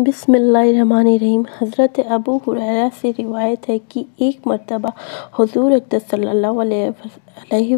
बिस्मिल्लाहिर्रहमानिर्रहीम। हज़रत अबू हुरैरा से रिवायत है कि एक मरतबा हजूर अक़दस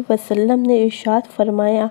वसल्लम ने इरशाद फरमाया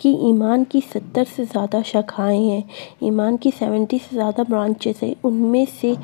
कि ईमान की सत्तर से ज़्यादा शाखाएँ हैं। ईमान की सेवेंटी से ज़्यादा ब्रांचेस हैं। उनमें से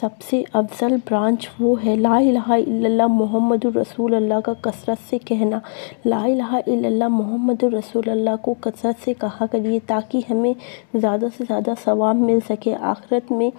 सबसे अफजल ब्रांच वो है, ला इल्लल्लाह रसूल अल्लाह का कसरत से कहना। ला इल्लल्लाह मुहम्मदुर रसूलुल्लाह को कसरत से कहा करिए ताकि हमें ज़्यादा से ज़्यादा सवाब मिल सके। आखिरत में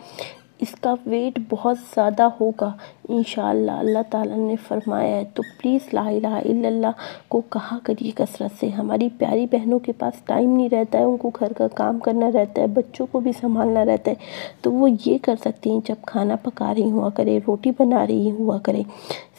इसका वेट बहुत ज़्यादा होगा इन अल्लाह ताला ने फरमाया है तो प्लीज़ ला इल्लल्लाह को कहा करिए कसरत से। हमारी प्यारी बहनों के पास टाइम नहीं रहता है, उनको घर का काम करना रहता है, बच्चों को भी संभालना रहता है। तो वो ये कर सकती हैं, जब खाना पका रही हुआ करें, रोटी बना रही हुआ करें,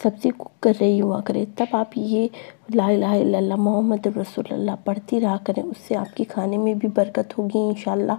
सब्ज़ी कुक कर रही हुआ करें, तब आप ये ला मोहम्मद रसूलुल्लाह, पढ़ती रहा करें। उससे आपके खाने में भी बरकत होगी, इंशाल्लाह,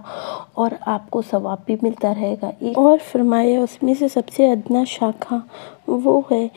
और आपको सवाब भी मिलता रहेगा। और फरमाया, उसमें से सबसे अदना शाखा वो है,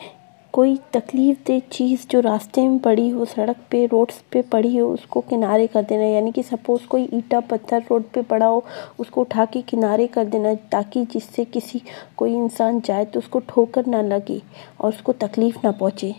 कोई तकलीफ़ दे चीज़ जो रास्ते में पड़ी हो, सड़क पे, रोड्स पे पड़ी हो, उसको किनारे कर देना। यानी कि सपोज़ कोई ईटा, पत्थर रोड पे पड़ा हो, उसको उठा के किनारे कर देना, ताकि जिससे किसी, कोई इंसान जाए तो उसको ठोकर ना लगे और उसको तकलीफ़ ना पहुँचे।